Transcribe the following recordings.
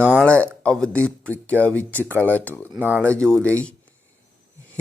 നാളെ അവധി പ്രഖ്യാപിച്ച് കളക്ടർ നാളെ ജൂലൈ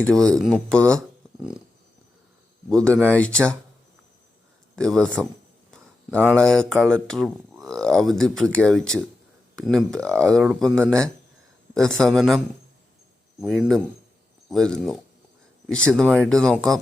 ഇരുപത് മുപ്പത് ബുധനാഴ്ച ദിവസം. നാളെ കളക്ടർ അവധി പ്രഖ്യാപിച്ച്. പിന്നെ അതോടൊപ്പം തന്നെ സമനം വീണ്ടും വരുന്നു. വിശദമായിട്ട് നോക്കാം.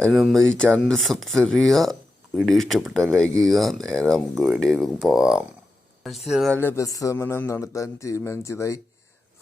അതിനുമ്പോൾ ഈ ചാനൽ സബ്സ്ക്രൈബ് ചെയ്യുക വീഡിയോ ഇഷ്ടപ്പെട്ടാൽ ലൈക്ക് ചെയ്യുക. നേരെ നമുക്ക് വീഡിയോയിലേക്ക് പോകാം. മത്സ്യകാല ബസ് സമരം നടത്താൻ തീരുമാനിച്ചതായി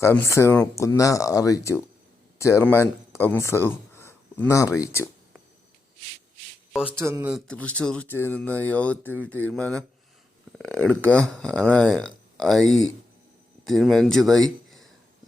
കംസകുന്ന അറിയിച്ചു. ചെയർമാൻ കംസകുന്ന അറിയിച്ചു. ഒന്ന് തൃശ്ശൂർ ചേരുന്ന യോഗത്തിൽ തീരുമാനം എടുക്കാനായി തീരുമാനിച്ചതായി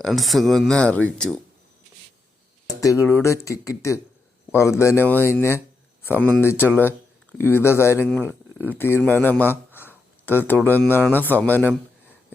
കംസകുന്ന അറിയിച്ചു. യാത്രകളുടെ ടിക്കറ്റ് വർധനവിനെ സംബന്ധിച്ചുള്ള വിവിധ കാര്യങ്ങൾ തീരുമാനമാ തുടർന്നാണ് സമരം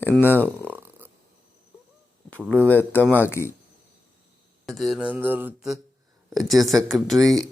എന്ന് പുള്ളി വ്യക്തമാക്കി. തിരുവനന്തപുരത്ത് വെച്ച് സെക്രട്ടറി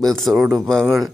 ബസ് ഉടമകൾ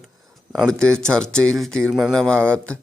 നടത്തിയ ചർച്ചയിൽ തീരുമാനമാകാത്ത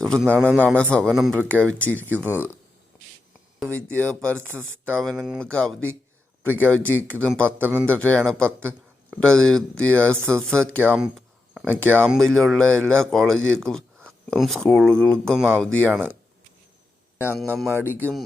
തുടർന്നാണ് നാളെ സമരം പ്രഖ്യാപിച്ചിരിക്കുന്നത്. വിദ്യാഭ്യാസ സ്ഥാപനങ്ങൾക്ക് അവധി പ്രഖ്യാപിച്ചിരിക്കുന്നത് പത്തനംതിട്ടയാണ് പത്തനംതിട്ട വിദ്യാഭ്യാസ ക്യാമ്പ്. ക്യാമ്പിലുള്ള എല്ലാ കോളേജുകൾക്കും സ്കൂളുകൾക്കും അവധിയാണ്. അംഗൻവാടിക്കും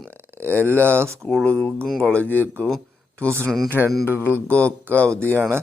എല്ലാ സ്കൂളുകൾക്കും കോളേജുകൾക്കും ട്യൂഷൻ സെന്ററുകൾക്കും ഒക്കെ അവധിയാണ്.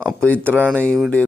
അപ്പോൾ ഇത്രയാണ് ഈ വീഡിയോ